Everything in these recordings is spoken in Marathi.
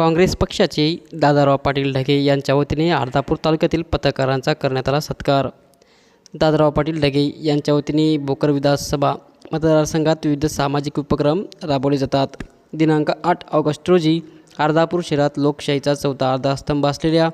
काँग्रेस पक्षाचे दादाराव पाटील ढगे यांच्या वतीने अर्धापूर तालुक्यातील पत्रकारांचा करण्यात आला सत्कार. दादाराव पाटील ढगे यांच्या वतीने बोकर विधानसभा मतदारसंघात विविध सामाजिक उपक्रम राबवले जातात. दिनांक आठ ऑगस्ट रोजी अर्धापूर शहरात लोकशाहीचा चौथा अर्धा स्तंभ असलेल्या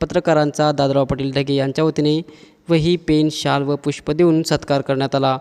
पत्रकारांचा दादाराव पाटील ढगे यांच्या वतीने वही पेन शाल व पुष्प देऊन सत्कार करण्यात आला.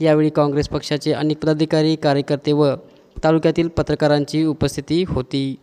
यावेळी काँग्रेस पक्षाचे अनेक पदाधिकारी कार्यकर्ते व तालुक्यातील पत्रकारांची उपस्थिती होती.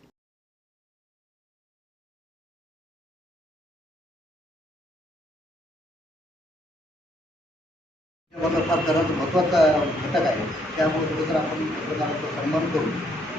फार गरज महत्त्वाचा घटक आहे. त्यामुळे खरं तर आपण पत्रकारांचा सन्मान करून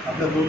आपल्या दोन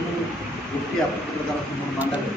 गोष्टी आपण पत्रकारांसमोर मांडाव्या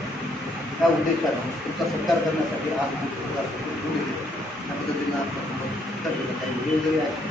त्या उद्देशानं तुमचा सत्कार करण्यासाठी आज मी पत्रकार बोलू येते त्या पद्धतीनं आपल्यासमोर सत्कार केला. काही वेळ जरी आहे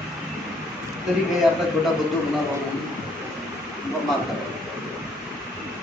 तरी काही आपला छोटा बंधू म्हणावा म्हणून माफ करा.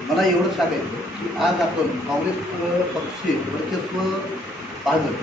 मला एवढंच सांगायचं की आज आपण काँग्रेस पक्षी वर्चस्व भाजप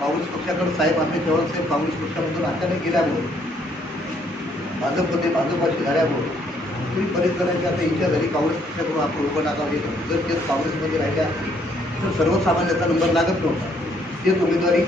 काँग्रेस पक्षाकडे साहेब आम्ही तेव्हा साहेब काँग्रेस पक्षामधून अचानक गेल्यामुळे भाजपमध्ये भाजपाशी झाल्यामुळे तुम्ही बरेच जणांची आता इच्छा झाली काँग्रेस पक्षाकडून आपण उभं टाकावं येतं जर ते काँग्रेसमध्ये राहिल्या तर सर्वसामान्याचा नंबर लागत नव्हता. तेच उमेदवारी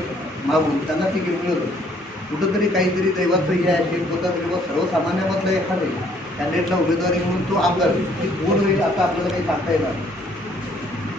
मागून त्यांना तिकीट मिळत होतं. कुठंतरी काहीतरी दैवाचं हे असेल होतं किंवा सर्वसामान्यामधला एखादं कॅन्डिडेटला उमेदवारी म्हणून तो आमदार होईल ती कोण होईल आता आपल्याला काही सांगता येणार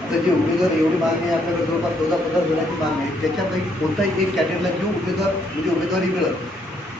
तर आता जे उमेदवार एवढी मागणी आहे आपल्याकडे जवळपास चौदा पंधरा जणांची मागणी आहे. त्याच्यापैकी कोणताही एक कॅन्डिडेटला जो उमेदवार म्हणजे उमेदवारी मिळत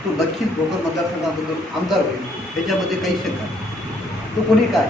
तो नक्कीच भोकर मतदारसंघामधून आमदार होईल. त्याच्यामध्ये काही शंका नाही. तो कोणी काय?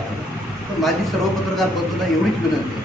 तर माझी सर्व पत्रकार बंधूंना एवढीच विनंती आहे.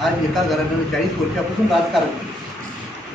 आज एका घराण्यानं चाळीस वर्षापासून राजकारण केलं.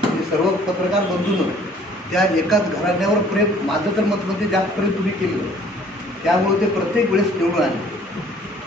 म्हणजे सर्व पत्रकार बंधूंना त्या एकाच घराण्यावर प्रेम माझं तर मत म्हणजे जास्त प्रेम तुम्ही केलं त्यामुळे ते प्रत्येक वेळेस निवडून आले.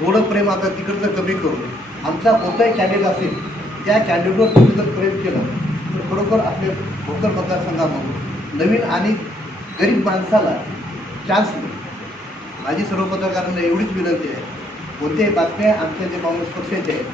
थोडं प्रेम आता तिकडचं कमी करून आमचा कोणताही कॅन्डिडेट असेल त्या कॅन्डिडेटवर तुम्ही जर प्रेम केलं तर खरोखर आपल्या भोकर मतदारसंघामधून नवीन आणि गरीब माणसाला चान्स मिळेल. माझी सर्व पत्रकारांना एवढीच विनंती आहे कोणत्याही बातम्या आमच्या जे काँग्रेस पक्षाचे आहेत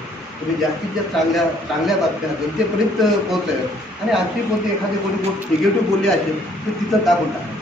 तुम्ही जास्तीत जास्त चांगल्या चांगल्या बातम्या जनतेपर्यंत पोहोचाव्यात आणि आणखी कोणते एखादी कोणी गोष्ट निगेटिव्ह बोलली असेल तर तिथं दाबून टाका.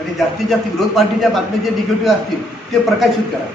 आणि जास्तीत जास्त विरोध पार्टीच्या बातम्या जे निगेटिव्ह असतील ते प्रकाशित करा.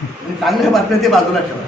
चांगल्या बातम्या ते बाजूला ठेवा.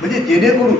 म्हणजे जेणेकरून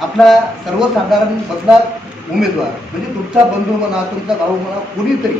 आपला सर्वसाधारण मधला उमेदवार म्हणजे तुमचा बंधू म्हणा तुमचा भाऊ म्हणा कुणीतरी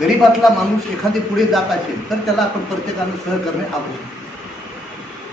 गरीबातला माणूस एखादी पुढे जात असेल तर त्याला आपण प्रत्येकानं सहकरणे आवश्यक आहे.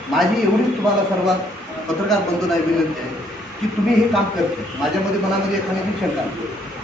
माझी एवढीच तुम्हाला सर्वात पत्रकार बंधूंना विनंती आहे की तुम्ही हे काम करते. माझ्यामध्ये मनामध्ये एखाद्याची शंका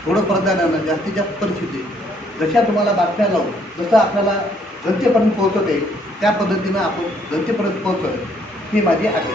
थोडं प्राधान्यानं जास्तीत जास्त परिस्थिती जशा तुम्हाला बातम्या लावून जसं आपल्याला जनतेपर्यंत पोहोचवते येईल त्या पद्धतीनं आपण जनतेपर्यंत पोहोचवलं ही माझी आहे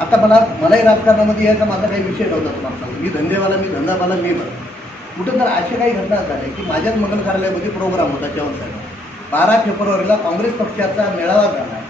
आता मला मलाही राजकारणामध्ये यायचा माझा काही विषय नव्हता तुम्हाला. सांगतो मी धंदेवाला मी धंदावाला मी बरं कुठं तर अशा काही घटना झाल्या की माझ्याच मंगल कार्यालयामध्ये प्रोग्राम होता जेवणसाठी बारा फेब्रुवारीला काँग्रेस पक्षाचा मेळावा झाला.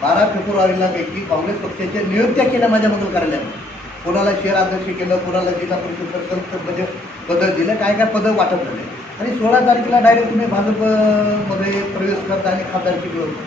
बारा फेब्रुवारीला पैकी काँग्रेस पक्षाच्या नियुक्त्या केल्या माझ्या मंगल कार्यालयामध्ये. कोणाला शहराध्यक्ष केलं कोणाला जिल्हा परिषद सरपंच म्हणजे दिलं काय काय पदं वाटप झाले. आणि सोळा तारखेला डायरेक्ट तुम्ही भाजपमध्ये प्रवेश करता आणि खासदारकी व्यवस्था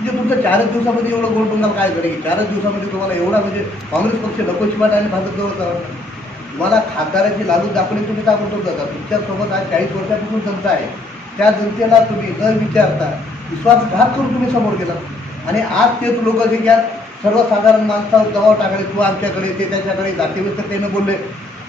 म्हणजे तुमचं चारच दिवसामध्ये एवढं गोल तुम्हाला काय झालं? की चारच दिवसामध्ये तुम्हाला एवढा म्हणजे काँग्रेस पक्ष नको आणि भाजप जवळ वाटतं तुम्हाला खासदाराची लालू दाखवली तुम्ही ताबडतोब जाता तुमच्यासोबत आज चाळीस वर्षापासून जनता आहे. त्या जनतेला तुम्ही न विचारता विश्वासघात करून तुम्ही समोर गेला. आणि आज तेच लोक जे घ्या सर्वसाधारण माणसावर दबाव टाकले तू आमच्याकडे ते त्याच्याकडे जातीव्यस्त त्यानं बोलले.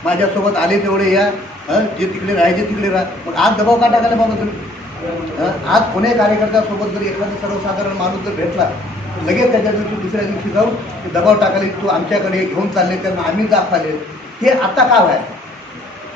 माझ्यासोबत आले तेवढे या जे तिकडे राहायचे तिकडे राहा. मग आज दबाव का टाकायला बाबा तुम्ही? आज कोणी कार्यकर्त्यासोबत जर एखादा सर्वसाधारण माणूस जर भेटला तर लगेच त्याच्या दिवशी दुसऱ्या दिवशी जाऊन ते दबाव टाकाले तू आमच्याकडे घेऊन चालले त्यांना आम्ही दाखवले. हे आता का व्हायचं?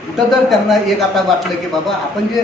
कुठं जर त्यांना एक आता वाटलं की बाबा आपण जे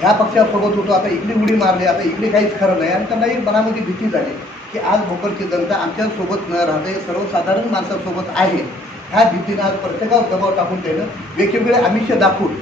ह्या पक्षासोबत होतो आता इकडे उडी मारली आता इकडे काहीच खरं नाही. आणि त्यांना एक मनामध्ये भीती झाली. की आज भोकरची जनता आमच्यासोबत न राहते सर्वसाधारण माणसासोबत आहे. ह्या भीतीनं आज प्रत्येकावर दबाव टाकून देणं वेगवेगळे आमिष दाखवून.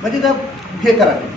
म्हणजे त्या हे करावे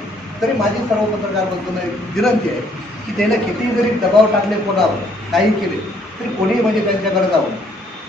तरी माझी सर्व पत्रकार बंधूंना एक विनंती आहे की त्यानं कितीही जरी दबाव टाकले कोणावर काही केले तरी कोणीही म्हणजे त्यांच्याकडे जाऊन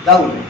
जाऊ नये.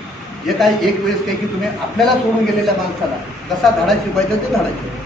जे काही एक वेळेस काही की तुम्ही आपल्याला सोडून गेलेल्या माणसाला कसा धडा शिकवायचा ते धडा शिकवायचा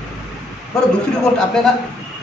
बरं दुसरी गोष्ट आपल्याला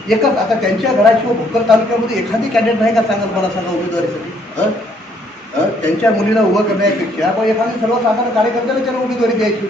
एकच आता त्यांच्या घराशिवाय भोकर तालुक्यामध्ये एखादी कॅन्डिडेट नाही का सांगत मला सांगा उमेदवारीसाठी? हं? त्यांच्या मुलीला उभं करण्यापेक्षा आपण एखादी सर्वसाधारण कार्यकर्त्याला त्याला उमेदवारी द्यायची.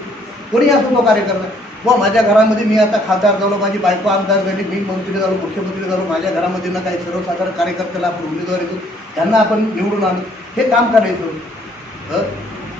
कोणी असो तो कार्यकर्ता. व माझ्या घरामध्ये मी आता खासदार झालो माझी बायको आमदार झाली मी मंत्री झालो मुख्यमंत्री झालो माझ्या घरामध्ये ना काही सर्वसाधारण कार्यकर्त्याला आपण उमेदवारी देऊ त्यांना आपण निवडून आणू. हे काम करायचं.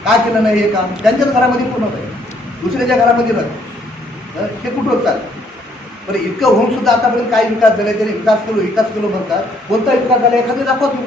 का केलं नाही हे काम? त्यांच्याच घरामध्ये पूर्ण होत? आहे दुसऱ्याच्या घरामध्ये नाही हे कुठं होतात बरं इतकं होऊन सुद्धा आतापर्यंत काय विकास झाला त्याने विकास केलो विकास केलो म्हणतात कोणता विकास झाला एखादं दाखवा तुम्ही.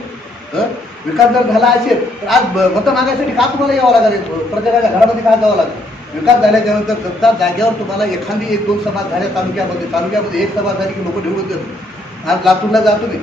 विकास जर झाला असेल तर आज मतं मागायसाठी का तुम्हाला यावं लागेल? प्रत्येकाच्या घरामध्ये का जावं लागेल? विकास झाल्याच्यानंतर नंतर जागेवर तुम्हाला एखादी एक दोन सभा झाल्या तालुक्यामध्ये. तालुक्यामध्ये एक सभा झाली की लोक निवडून देतात. आज लातूरला जातो नाही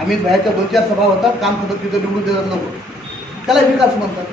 आम्ही बाहेरच्या दोन चार सभा होतात काम करतात तिथं निवडून देतात लोक. त्याला विकास म्हणतात.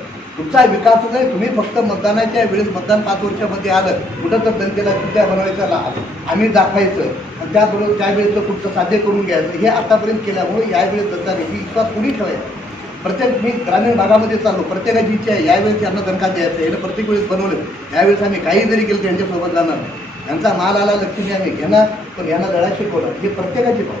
तुमचा विकास नाही तुम्ही फक्त मतदानाच्या वेळेस मतदान पाच वर्षामध्ये आलं कुठं तर जनतेला सुद्धा बनवायचा लाभ आम्ही दाखवायचं. आणि त्याबरोबर त्यावेळेस तुमचं साध्य करून घ्यायचं. हे आतापर्यंत केल्यामुळे यावेळेस जनताने विश्वास कुणी ठेवायचा प्रत्येक मी ग्रामीण भागामध्ये चाललो. प्रत्येकाची इच्छा आहे यावेळेस यांना दणका द्यायचं यानं प्रत्येक वेळेस बनवलं. यावेळेस आम्ही काही जरी केलं त्यांच्यासोबत जाणार नाही. यांचा माल आला लक्ष्मी आम्ही घेणार पण यांना लढा शिकवणार. हे प्रत्येकाची पाव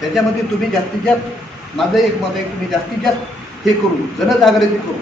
त्याच्यामध्ये तुम्ही जास्तीत जास्त माझं एक मत आहे तुम्ही जास्तीत जास्त हे करू. जनजागृती करू.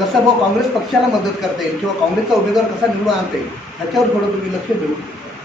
कसं मग काँग्रेस पक्षाला मदत करता येईल किंवा काँग्रेसचा उमेदवार कसा निवडून आणता येईल ह्याच्यावर थोडं तुम्ही लक्ष देऊ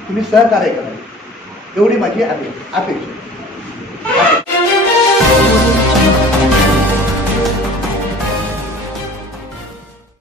तुम्ही सहकार्य करा. एवढी माझी अपेक्षा अपेक्षा.